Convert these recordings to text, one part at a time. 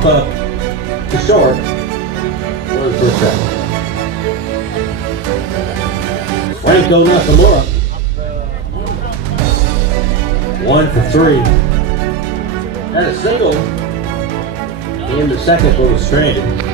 pop up uh, to short for the first. Franco Nakamura. One for three. Had a single in the second but was stranded.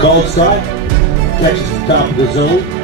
Cold side, Catches the top of the zone.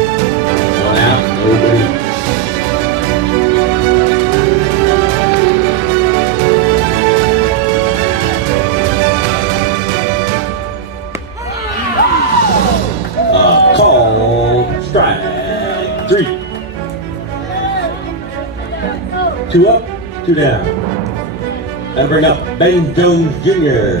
Up Ben Jones Jr.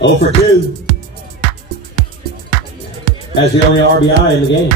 Oh for two. That's the only RBI in the game.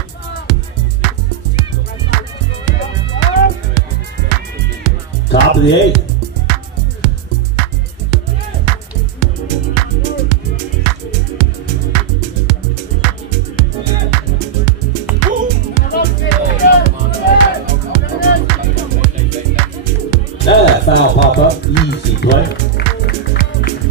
Top of the eighth.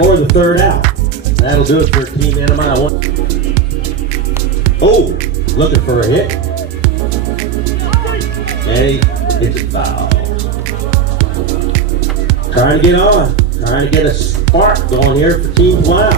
Or the third out. That'll do it for Team Anamaya. One. Oh, looking for a hit. Hey, he hits a foul. Trying to get on. Trying to get a spark going here for Team Wow.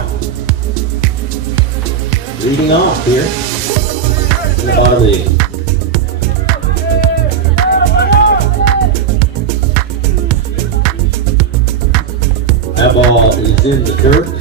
Leading off here. In the bottom of the in the dirt.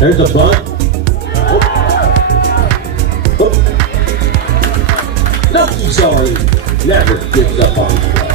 There's a bunt. Oh. Oh. No, he's already never gives up on play.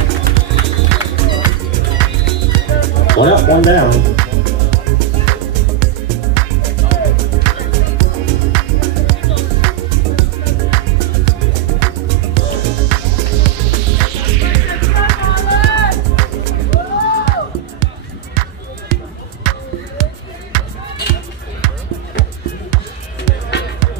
One up, one down.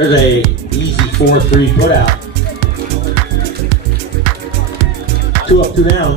There's a easy 4-3 put out. Two up, two down.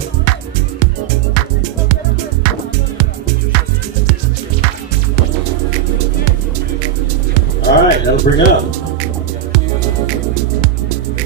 All right, that'll bring up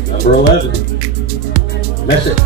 number 11, Messick,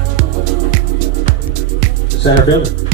center fielder.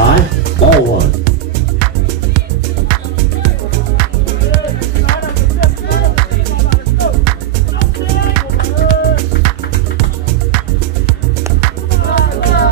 High, ball one.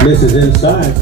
Misses inside.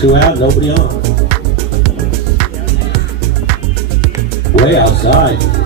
Two out, nobody on. Way outside.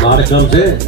Lamada comes in.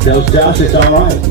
Tells Josh it's all right.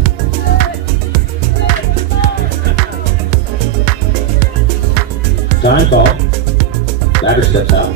Time call. Batter steps out.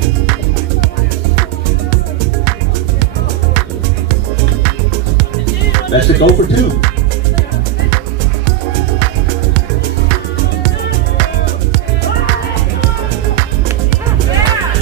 That's a go for two.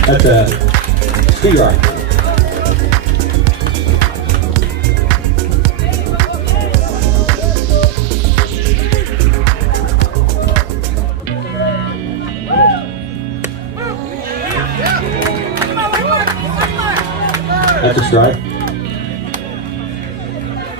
That's a speed right.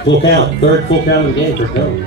Full count. Third full count of the game for him.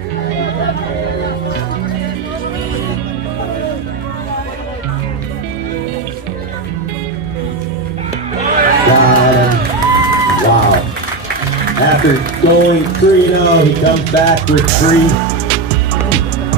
Wow. After going 3 0, he comes back with three.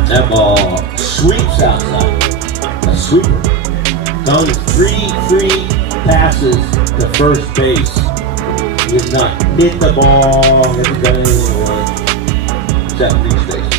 That ball sweeps outside. A sweeper. Comes three free passes to first base. Has not hit the ball, hasn't done anything it. Except reach base.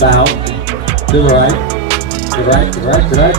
Foul. To the right. To the right, to the right, to the right.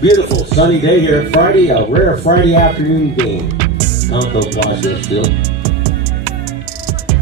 Beautiful sunny day here. Friday, a rare Friday afternoon game. Uncle Plaza still.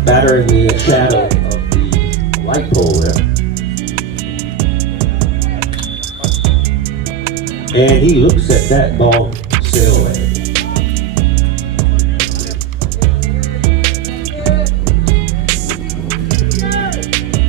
Batter in the shadow of the light pole there. And he looks at that ball sail.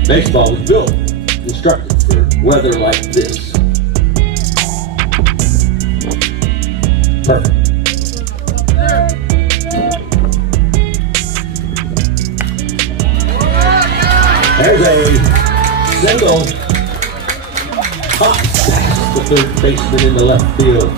Baseball was built, constructed for weather like this. Perfect. There's a single. Hot pass to third baseman in the left field.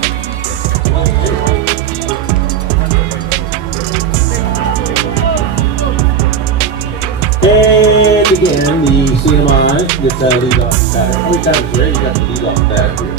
And again, the CMI gets that lead off batter. Every time it's ready, you got the lead off batter here.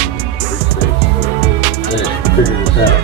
Let's figure this out.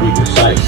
Be precise.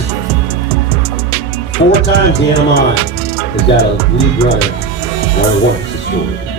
Four times the MI has got a lead runner. Only once has scored.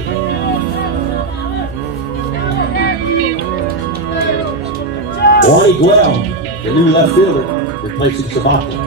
Ronnie Guell, the new left fielder, replacing Sabaka.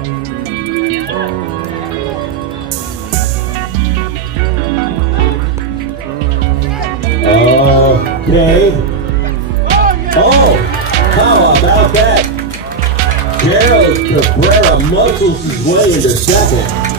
Okay. Oh, how about that? Gerald Cabrera muscles his way into second.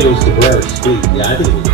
Think it was Cabrera's speed. Yeah, I think it was.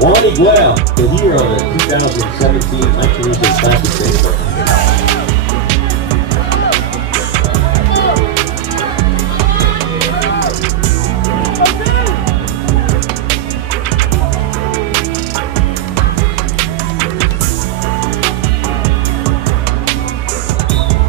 Wally Guell, the hero of the 2017 1980 Classic Baseball.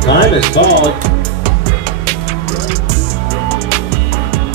Time is called.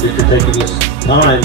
Victor taking his time,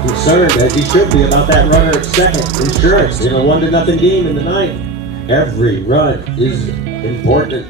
concerned as he should be about that runner at second. Insurance in a one to nothing game in the ninth. Every run is important.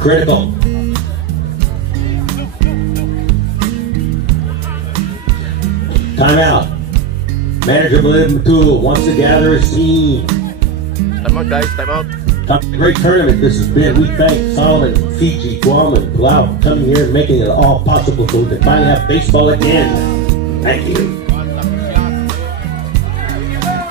Critical. Timeout. Manager Malid Matul wants to gather his team. Time out, guys. Time out. Great tournament this has been. We thank Solomon, Fiji, Guam, and Palau coming here and making it all possible so we can finally have baseball again. Thank you.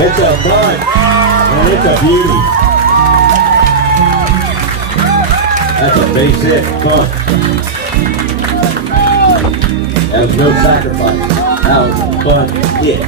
It's a fun and it's a beauty. That's a base hit. Fun. That was no sacrifice. That was a fun hit.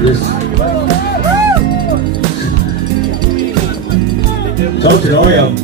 This Coach Tenorio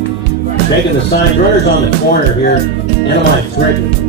taking the sign. Runners on the corner here. Anaheim striking.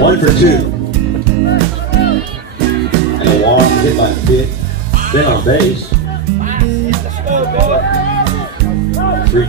One for two. And a walk hit by a pitch. Been on base. And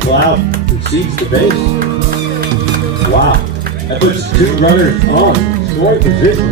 Cloud exceeds the base. Wow. That puts two runners on scoring position.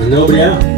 And nobody out.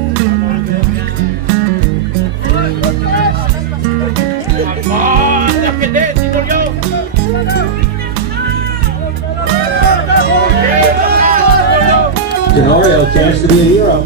Tenorio, chance to be a hero.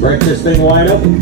Break this thing wide open.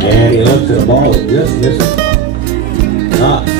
And he looks at the ball and just misses. Not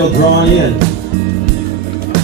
infield drawn in.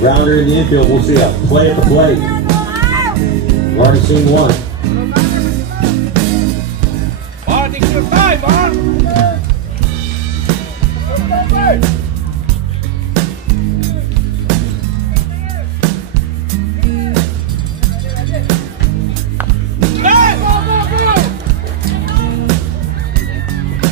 Rounder in the infield. We'll see a play at the plate. We've already seen one.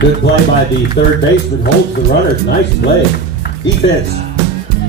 Good play by the third baseman. Holds the runners. Nice play. Defense.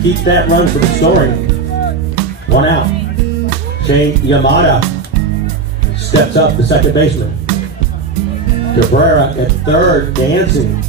Keep that run from scoring. One out. Shane Yamada steps up the second baseman. Cabrera at third, dancing.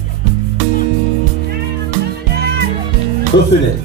Hoofing it.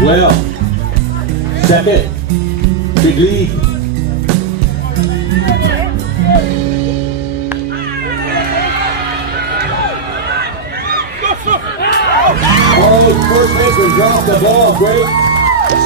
Well, second, big lead. First baseman dropped the ball. Great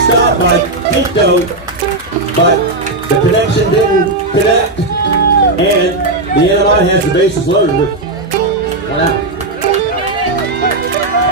stop by Pinto, but the connection didn't connect. And the NMI has the bases loaded out.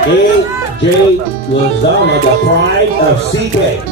A.J. Lazama, the pride of CK.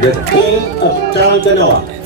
The king of Talanoa.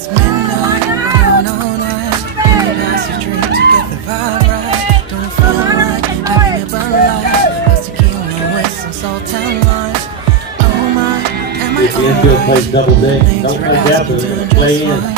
The infield plays double day, don't play depth, doing play in.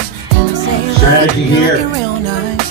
Strategy here. like it real nice.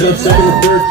You. second third.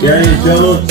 Gary Jones,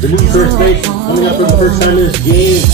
the new first baseman, coming up for the first time in this game.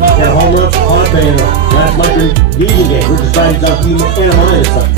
A home run on a banner. Last night Legion game. We're deciding team Anna this time.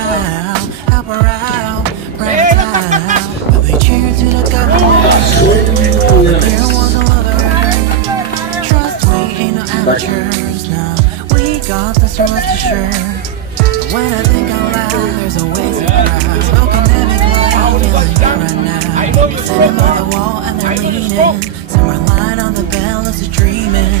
We got this rest assured. When I think out loud, there's a crowd. Smoking heavy cloud, feeling good right now. Sitting by the wall and they're leaning. Somewhere lying on the bell is a dreaming.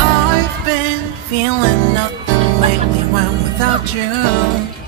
I've been feeling nothing lately when without you.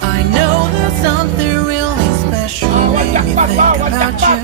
I know that something really special oh, made me think oh, about you.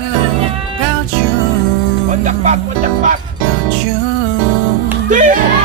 About you. What the fuck? What the fuck? About you.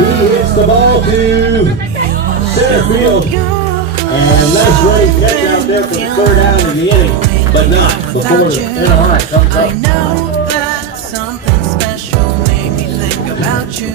He hits the ball to center field. And nice running catch out there for the third out of the inning. But not before the NRI comes I up. know that something special made me think about you.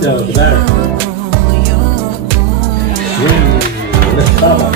The batter. Swing. Let's come.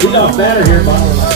He got batter here, bottom line.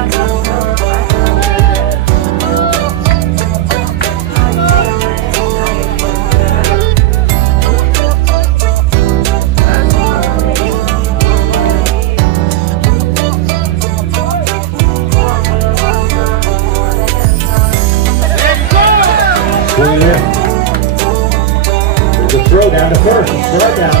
Down to first. Strikeout.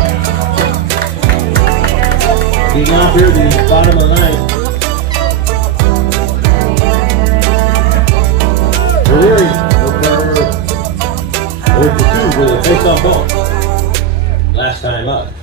Being off here the bottom of the ninth. O'Leary over over two with a face-off ball. Last time up.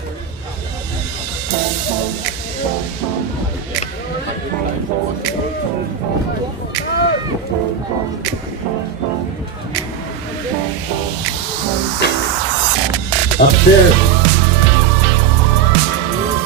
Upstairs.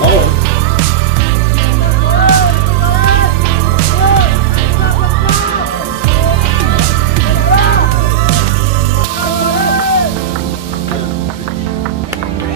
Oh.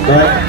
Right.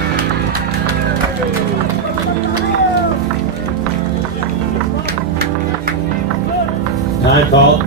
Time call.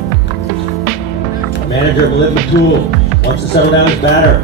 Manager Melinda Tool wants to settle down his batter.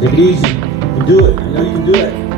Take it easy. You can do it. I know you can do it.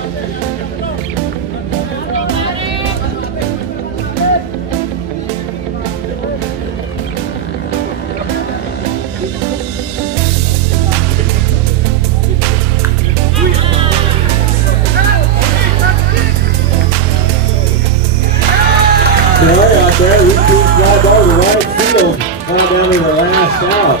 Out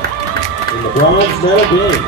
in the bronze medal game.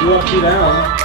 Two up, two down.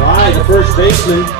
Right, the first baseman.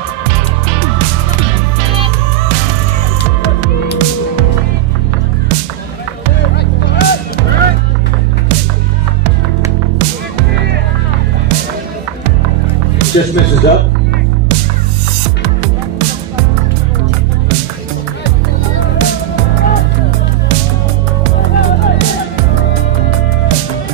Just misses up.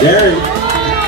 Gary.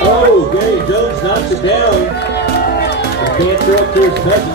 Oh, Gary Jones knocks it down. But can't throw it to his cousin.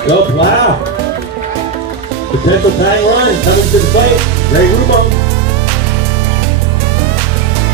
Oh, Go Palau. Potential tying run coming to the plate. Ray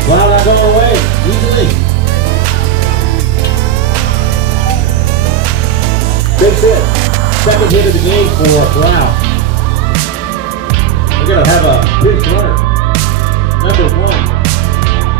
Palau not going away easily. Big hit. second hit of the game for Brown. We're going to have a big runner. Number one.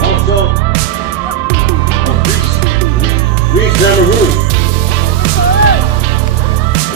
Also, Reese Ramarui.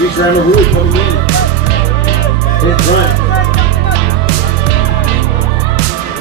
Reese Ramarui coming in. Hit run.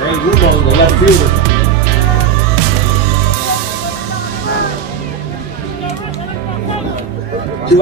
Ray Rumo, the left fielder.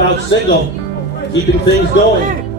Out single, keeping things going.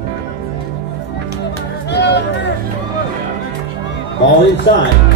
Ball inside.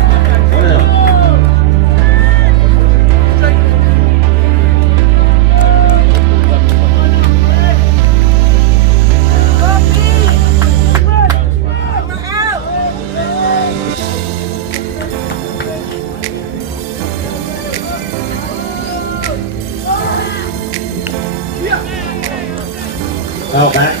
Foul back.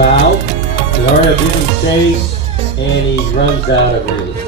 Foul. Laura didn't chase, and he runs out of estate.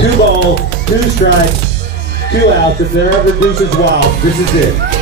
Two balls, two strikes, two outs. If there ever deuces wild, this is it.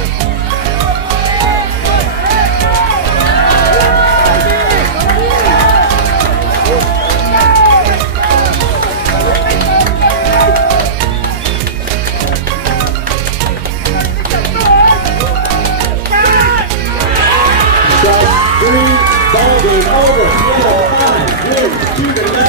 Over.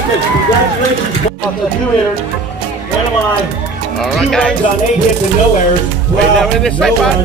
Congratulations. On the two hitters, Anaheim, All two guys. on eight hits and no errors. Well, this no side,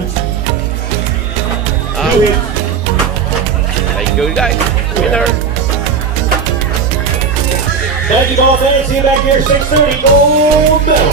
Um, two hits. Thank you, guys. Winner. Thank you, ball fans. See you back here 6:30. Gold medal.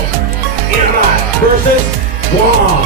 Versus Guam.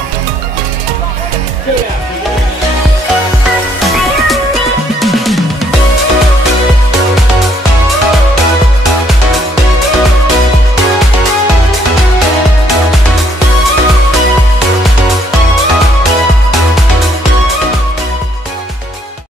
Good.